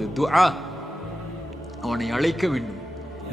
போது துஆ அவனை அழைக்க வேண்டும்.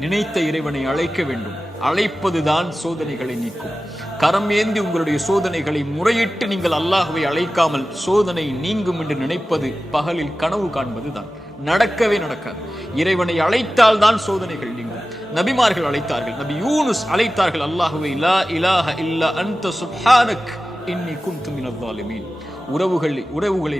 நினைத்த இறைவனை அழைக்க வேண்டும். அழைப்பதுதான் சோதனைகளை நீக்கும். கரம் ஏந்தி உங்களுடைய சோதனைகளை முறையிட்டு நீங்கள் அல்லாஹுவை அழைக்காமல் சோதனை நீங்கும் என்று நினைப்பது பகலில் கனவு காண்பதுதான். நடக்கவே நடக்காது. இறைவனை அழைத்தால் தான் சோதனைகள் நீங்கும். நபிமார்கள் அழைத்தார்கள். நபி யூனுஸ் அழைத்தார்கள். அல்லாஹுவை லா இலாஹ இல்லா அந்த சுப்ஹானக் இன்னி குந்து மினதாலுமீன் உறவுகளை உறவுகளை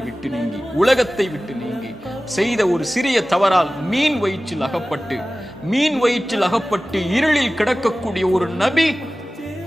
விட்டு நீங்கி உலகத்தை விட்டு நீங்கி செய்த ஒரு சிறிய தவறால் மீன் வயிற்றில் அகப்பட்டு மீன் வயிற்றில் அகப்பட்டு இருளில் கிடக்கக்கூடிய ஒரு நபி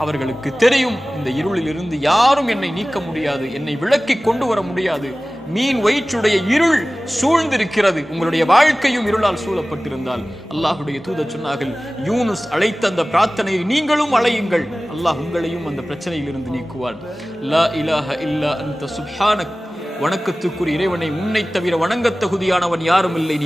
அவர்களுக்கு தெரியும். இந்த இருளிலிருந்து யாரும் என்னை நீக்க முடியாது என்னை விளக்கி கொண்டு வர முடியாது. மீன் வயிற்றுடைய இருள் சூழ்ந்திருக்கிறது. உங்களுடைய வாழ்க்கையும் இருளால் சூழப்பட்டிருந்தால். அல்லாஹுடைய தூத சொன்னார்கள் யூனுஸ் அழைத்த அந்த பிரார்த்தனையை நீங்களும் அழையுங்கள் அல்லாஹ் உங்களையும் அந்த பிரச்சனையிலிருந்து நீக்குவான் லா இலாஹ இல்லா அந்த சுப்ஹானக். வணக்கத்துக்குரிய இறைவனை உன்னை தவிர வணங்கத் தகுதியானவன் யாரும் இல்லை. நீ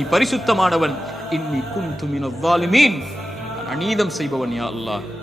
பரிசுத்தமானவன். இன்னி குந்து மினல் அநீதம் செய்பவன் யா அல்லாஹ்.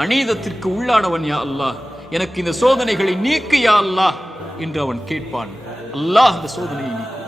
அநீதத்திற்கு உள்ளானவன் யா அல்லாஹ். எனக்கு இந்த சோதனைகளை நீக்கு யா அல்லாஹ் என்று அவன் கேட்பான். அல்லாஹ் அந்த சோதனையை நீக்கும்.